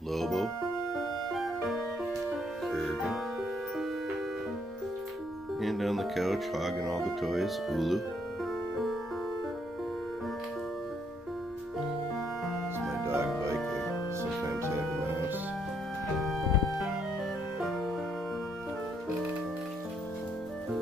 Lobo, Kurgan, and on the couch, hogging all the toys, Ulu. My dog sometimes have.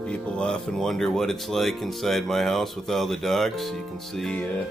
People often wonder what it's like inside my house with all the dogs. You can see uh,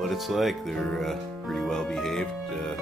what it's like. They're uh, pretty well behaved. Uh,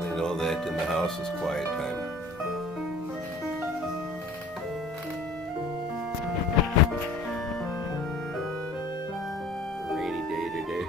they know that in the house is quiet time. Rainy day today.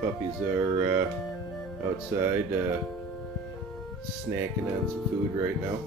Puppies are uh, outside uh, snacking on some food right now.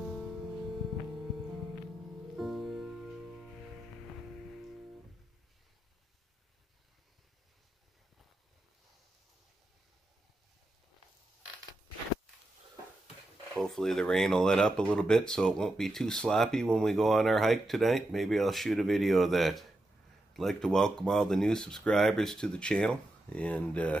Hopefully the rain will let up a little bit so it won't be too sloppy when we go on our hike tonight. Maybe I'll shoot a video of that. I'd like to welcome all the new subscribers to the channel and uh,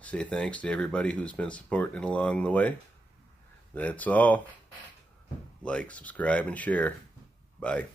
say thanks to everybody who's been supporting along the way. That's all. Like, subscribe, and share. Bye.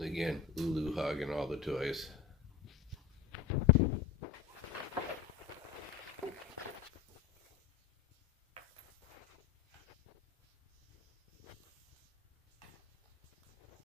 Again, Ulu hogging all the toys.